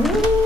Ooh.